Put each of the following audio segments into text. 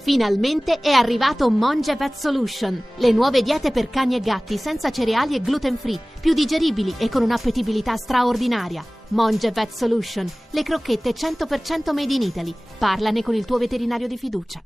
Finalmente è arrivato Monge Vet Solution, le nuove diete per cani e gatti senza cereali e gluten free, più digeribili e con un'appetibilità straordinaria. Monge Vet Solution, le crocchette 100% made in Italy. Parlane con il tuo veterinario di fiducia.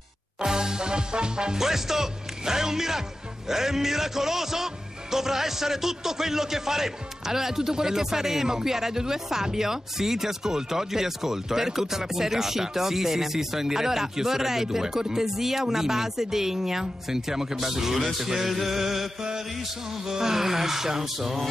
Questo è un miracolo! È miracoloso! Dovrà essere tutto quello che faremo! Allora, tutto quello E lo che faremo faremo. qui a Radio 2 Fabio? Sì, ti ascolto, oggi Per- ti ascolto, per- eh, tutta la Sei puntata. riuscito? Sì, Bene. sì, sì, sto in diretta Allora, anch'io su vorrei Radio 2. per cortesia una dimmi. base degna. Sentiamo che base mette ciel de Paris s'envole Ah. una chanson.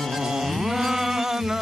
No, no.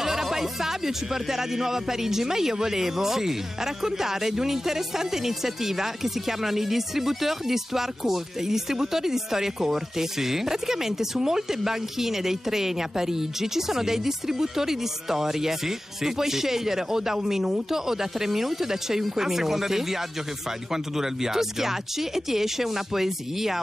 Allora, poi Fabio ci porterà di nuovo a Parigi, ma io volevo Sì. raccontare di un'interessante iniziativa che si chiamano i distributeur d'histoire courte, i distributori di storie corte. Sì. Praticamente su molte banchine dei treni a Parigi ci sono Sì. dei distributori di storie. Sì, sì, tu puoi scegliere o da un minuto o da tre minuti o da cinque A seconda del minuti. viaggio che fai, di quanto dura il viaggio. Tu schiacci e ti esce una poesia,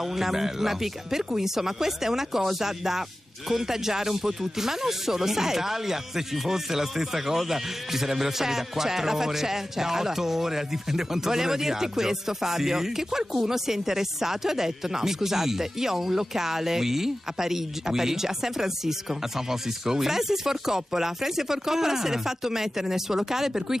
una, una pica- Per cui, insomma, questa è una cosa da contagiare un po' tutti, ma non solo, In sai. Italia, se ci fosse la stessa cosa, ci sarebbero stati da 4 c'è, la fa- ore, c'è, c'è. da 8 Allora, ore, dipende quanto Volevo dirti questo, Fabio, Sì? che qualcuno si è interessato e ha detto: No, Mi scusate, chi? io ho un locale Oui? a Parigi, a, Oui? Parigi, a San Francisco. A San Francisco, oui. Francis Ford Coppola. Francis Ford Coppola Ah. se l'è fatto mettere nel suo locale, per cui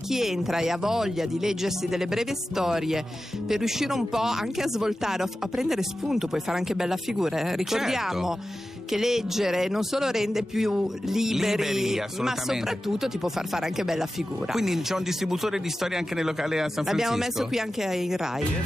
chi entra e ha voglia di leggersi delle brevi storie per riuscire un po' anche a svoltare, a prendere spunto, puoi fare anche bella figura. eh. Ricordiamo che leggere non solo rende più liberi, Liberi, ma soprattutto ti può far fare anche bella figura. Quindi c'è un distributore di storie anche nel locale a San Francisco. L'abbiamo messo qui anche in Rai.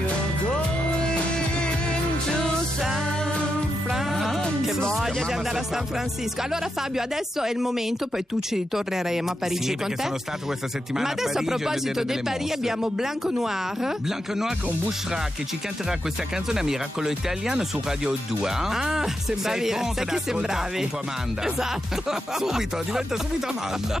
Che voglia di andare a San. Francisco. Allora Fabio, adesso è il momento, poi tu ci ritorneremo a Parigi Sì, con te. sono stato questa settimana Ma adesso a, Parigi a proposito Paris mostre. abbiamo Blanco Noir. Blanco Noir con Bushra che ci canterà questa canzone a Miracolo Italiano su Radio 2. eh? Ah, sembravi, Sei pronta sai ascoltare sembravi? Un po' Amanda. Esatto. subito, diventa subito Amanda.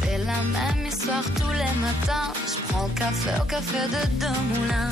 C'est la même histoire tous les matins. Je prends café au café de deux moulins.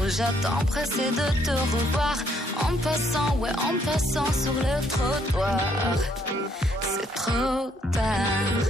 Où j'attends pressé de te revoir. En passant, ouais, en passant sur le trottoir. C'est trop tard.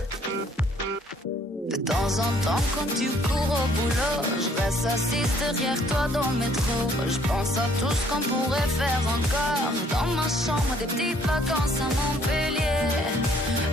De temps en temps, quand tu cours au boulot, je reste assise derrière toi dans le métro. Je pense à tout ce qu'on pourrait faire encore. Dans ma chambre, des petites vacances à Montpellier.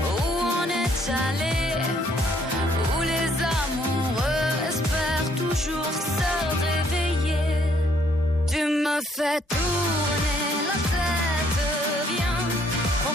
Où on est allé, où les amoureux espèrent toujours se réveiller. Tu me fais tourner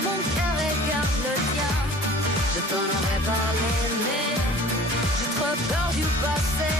mon cœur et garde le tien. Je t'en aurais parlé, mais j'ai trop peur du passé.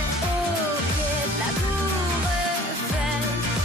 Pied de la tour Eiffel,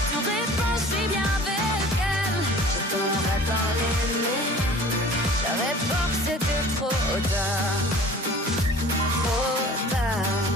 tu si bien avec elle. Je t'en aurais parlé, mais j'avais peur que c'était trop tard. Trop tard.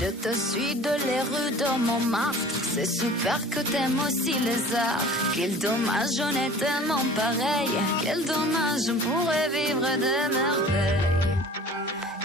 Je te suis de les rues de Montmartre. C'est super que t'aimes aussi les arts. Quel dommage, on est tellement pareil. Quel dommage, on pourrait vivre de merveilles.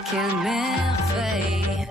Quelle merveille.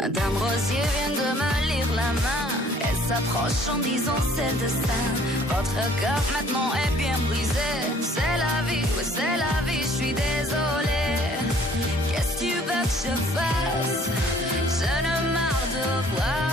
Madame Rosier vient de me lire la main. Elle s'approche en disant c'est destin. Votre cœur maintenant est bien brisé. C'est la vie, oui, c'est la vie, je suis désolée. Qu'est-ce que tu veux que je fasse? Je ne marre de voir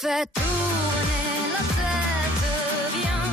fais tourner la tête, viens,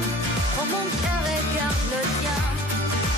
prends mon cœur et garde le tien.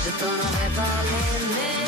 Je t'en aurais parlé, mais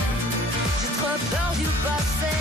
j'ai trop peur du passé.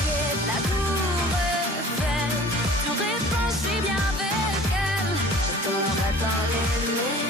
Pied de la tour Eiffel, tu si bien avec elle. Je t'en aurais parlé, mais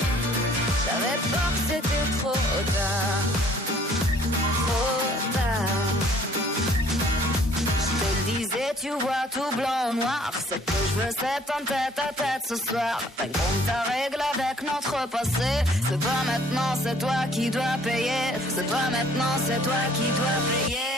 j'avais peur que c'était trop tard. Trop tout blanc ou noir. Ce que je veux, c'est tête à tête ce soir. T'as compte ta règle avec notre passé. C'est toi maintenant, c'est toi qui dois payer. C'est toi maintenant, c'est toi qui dois payer.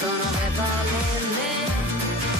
T'en aurais parlé, mais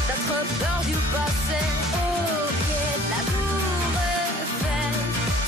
t'as trop peur du passé. Au pied de la tour Eiffel,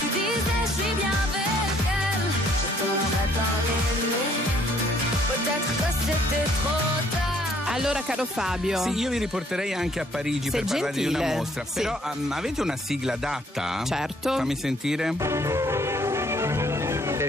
tu disais je suis bien avec elle. Je t'en aurais parlé, peut-être que c'était trop tard. Allora, caro Fabio. Sì, io vi riporterei anche a Parigi Sei per parlare di una gentile. mostra. Sì. Però um, avete una sigla adatta? Certo. Fammi sentire.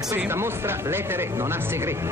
Sì. questa mostra l'etere non ha segreti.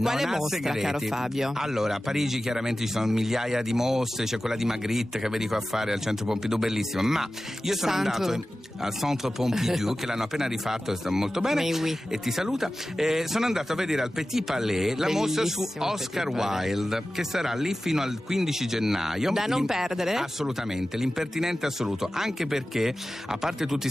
Quale Non ha mostra, segreti. caro Fabio? Allora, a Parigi chiaramente ci sono migliaia di mostre, c'è quella di Magritte che vedi qua a fare al centro Pompidou, bellissima. Ma io sono Santo. andato in- al centro Pompidou, che l'hanno appena rifatto, sta molto bene. Oui. E ti saluta. Eh, sono andato a vedere al Petit Palais la mostra su Bellissimo Oscar. Wilde, che sarà lì fino al 15 gennaio. Da non L'im- perdere? Assolutamente, l'impertinente assoluto, anche perché, a parte tutti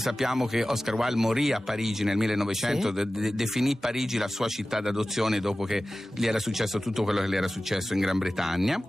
sappiamo che Oscar Wilde morì a Parigi nel 1900, Sì. De- de- definì Parigi la sua città d'adozione dopo che gli era successo tutto quello che gli era successo in Gran Bretagna.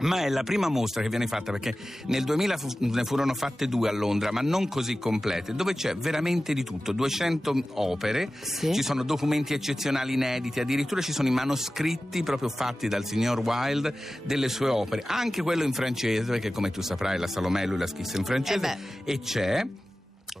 Ma è la prima mostra che viene fatta perché nel 2000 fu- ne furono fatte due a Londra, ma non così complete, dove c'è veramente di tutto, 200 opere, Sì. ci sono documenti eccezionali inediti, addirittura ci sono i manoscritti proprio fatti dal signor Wilde delle sue opere, anche quello in francese, perché come tu saprai la Salomè lui l'ha scritto in francese, Eh e c'è.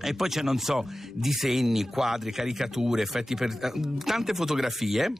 E poi c'è, non so, disegni, quadri, caricature, effetti per. eh, tante fotografie.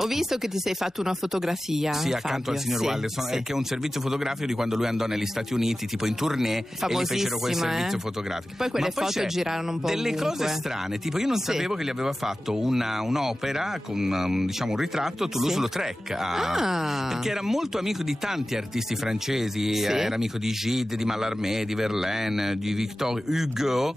Ho visto che ti sei fatto una fotografia. Sì, accanto Fabio. al signor Sì, sono- sì. eh, che è un servizio fotografico di quando lui andò negli Stati Uniti, tipo in tournée, e gli fecero quel Famosissima, servizio eh? fotografico. Poi quelle Ma foto c'è girarono un po' Delle ovunque. cose strane, tipo io non Sì. sapevo che gli aveva fatto una- un'opera con um, diciamo un ritratto Toulouse-Lautrec, Ah. perché era molto amico di tanti artisti francesi, eh, era amico di Gide, di Mallarmé, di Verlaine, di Victor Hugo,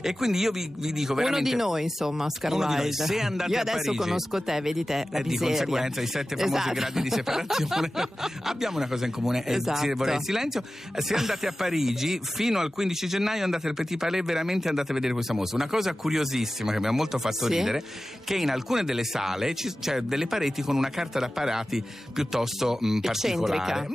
e quindi io vi, vi dico Uno veramente... di noi, insomma, Oscar Uno Wilde. Se andate Io a adesso Parigi- conosco te, vedi te, la e miseria. Conseguenza i sette famosi Esatto. gradi di separazione abbiamo una cosa in comune eh, Esatto. sì, vorrei il silenzio se andate a Parigi fino al 15 gennaio andate al Petit Palais veramente andate a vedere questa mostra una cosa curiosissima che mi ha molto fatto Sì. ridere che in alcune delle sale ci- c'è delle pareti con una carta d'apparati piuttosto mh, particolare Eccentrica.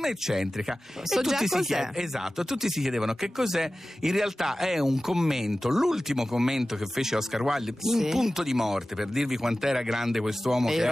ma eccentrica So e tutti si, chied- esatto, tutti si chiedevano che cos'è in realtà è un commento l'ultimo commento che fece Oscar Wilde in Sì. punto di morte per dirvi quant'era grande quest'uomo È che è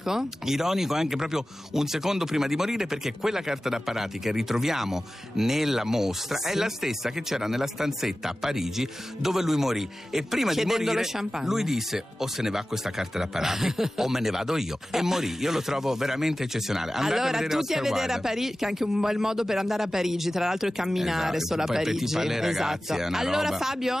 ironico. ironico anche proprio un secondo prima di morire perché quella carta d'apparati che ritroviamo nella mostra è Sì. la stessa che c'era nella stanzetta a Parigi dove lui morì e prima di Chiedendo morire lo champagne. lui disse o se ne va questa carta d'apparati o me ne vado io e morì io lo trovo veramente eccezionale Andate allora, a tutti a vedere a Wilde. Parigi, che è anche un bel modo per andare a Parigi, tra l'altro è camminare Esatto, solo a Parigi. Palais, ragazzi, esatto. è Allora, roba. Fabio,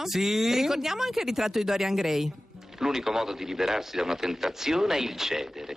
Sì? ricordiamo anche il ritratto di Dorian Gray. L'unico modo di liberarsi da una tentazione è il cedere.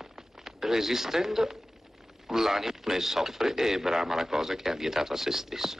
Resistendo, l'anima ne soffre e brama la cosa che ha vietato a se stesso.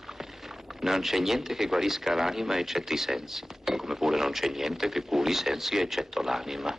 Non c'è niente che guarisca l'anima eccetto i sensi, come pure non c'è niente che curi i sensi eccetto l'anima.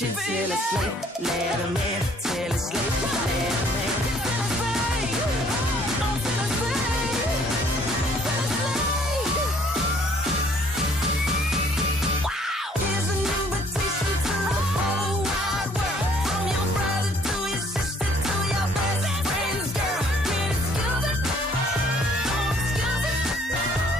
With you till it's late. Let him in till it's late. Let him in.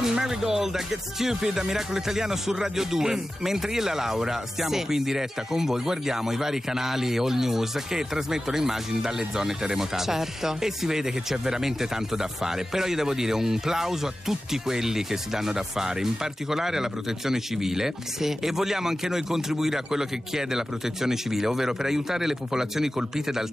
Aston Marigold a Get Stupid a Miracolo Italiano su Radio 2. Mentre io e la Laura stiamo Mm. Sì. qui in diretta con voi, guardiamo i vari canali All News che trasmettono immagini dalle zone terremotate. Certo. E si vede che c'è veramente tanto da fare. Però io devo dire un plauso a tutti quelli che si danno da fare, in particolare alla protezione civile. Sì. E vogliamo anche noi contribuire a quello che chiede la protezione civile, ovvero per aiutare le popolazioni colpite dal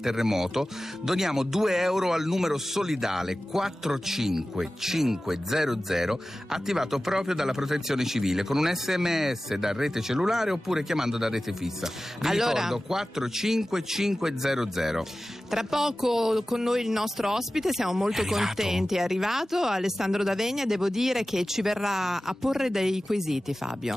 terremoto, doniamo 2 euro al numero solidale 45500 attivato proprio dalla protezione civile con un sms da rete cellulare oppure chiamando da rete fissa. Vi Allora- ricordo 45500. Tra poco con noi il nostro ospite, siamo molto È contenti, è arrivato Alessandro D'Avegna, devo dire che ci verrà a porre dei quesiti Fabio,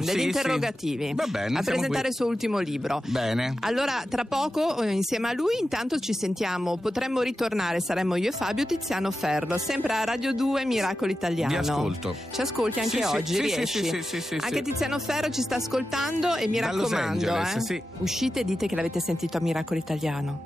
Sì, degli sì. interrogativi, Va bene, a presentare qui. il suo ultimo libro. Bene. Allora, tra poco eh, insieme a lui intanto ci sentiamo, potremmo ritornare, saremmo io e Fabio Tiziano Ferro, sempre a Radio 2 Miracolo Italiano. Vi ascolto. Ci ascolti anche Sì, oggi, sì, riesci? sì, sì, sì, sì, anche. Tiziano Ferro ci sta ascoltando e mi Da Los raccomando, Angeles, eh, sì. uscite e dite che l'avete sentito a Miracolo Italiano.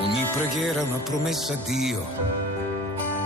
Ogni preghiera è una promessa a Dio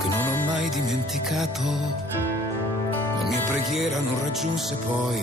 che non ho mai dimenticato. La mia preghiera non raggiunse poi,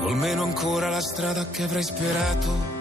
o almeno ancora la strada che avrei sperato.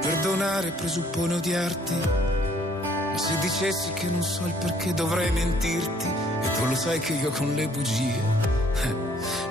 Perdonare presuppone odiarti, ma se dicessi che non so il perché dovrei mentirti, e tu lo sai che io con le bugie. eh,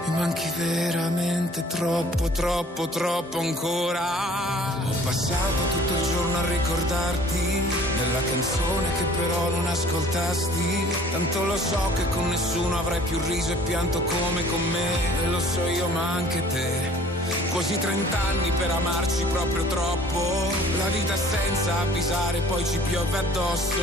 Mi manchi veramente troppo, troppo, troppo ancora. Ho passato tutto il giorno a ricordarti della canzone che però non ascoltasti. Tanto lo so che con nessuno avrai più riso e pianto come con me. E lo so io, ma anche te. Quasi 30 anni per amarci proprio troppo. La vita senza avvisare, poi ci piove addosso.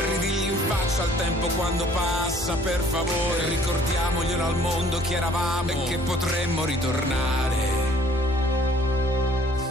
Ridigli in faccia al tempo quando passa, per favore. Ricordiamoglielo al mondo chi eravamo e che potremmo ritornare.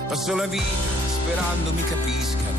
Passo la vita sperando mi capiscano.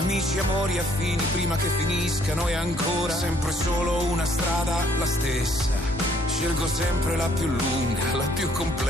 Amici, amori, affini prima che finiscano e ancora sempre solo una strada la stessa. Scelgo sempre la più lunga, la più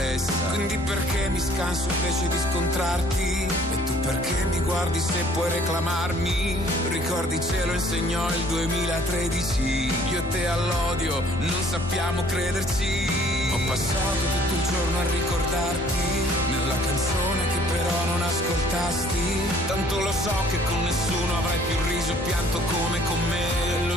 complessa. Quindi perché mi scanso invece di scontrarti? E tu perché mi guardi se puoi reclamarmi? Ricordi ce lo insegnò il 2013. Io e te all'odio non sappiamo crederci. Ho passato tutto il giorno a ricordarti nella canzone che però non ascoltasti. Tanto lo so che con nessuno avrai più riso e pianto come con me. Lo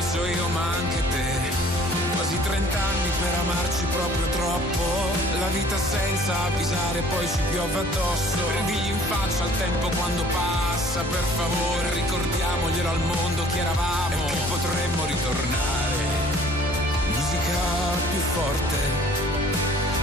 so io, ma anche te. Quasi 30 anni per amarci proprio troppo. La vita senza avvisare, poi ci piove addosso. Predigli in faccia al tempo quando passa, per favore. Ricordiamoglielo al mondo chi eravamo e che potremmo ritornare. Musica più forte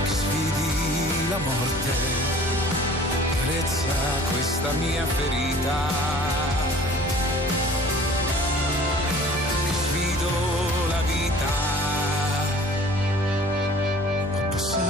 che sfidi la morte. Carezza questa mia ferita.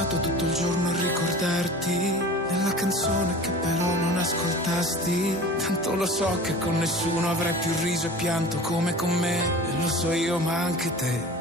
Passato tutto il giorno a ricordarti nella canzone che però non ascoltasti. Tanto lo so che con nessuno avrai più riso e pianto come con me. E lo so io, ma anche te.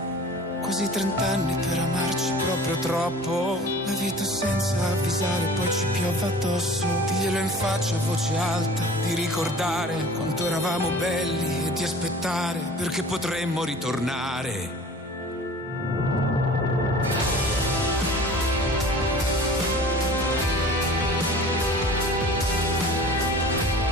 Quasi 30 anni per amarci proprio troppo. La vita senza avvisare, poi ci piove addosso. Diglielo in faccia a voce alta, di ricordare quanto eravamo belli e di aspettare perché potremmo ritornare.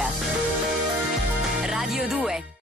Tutta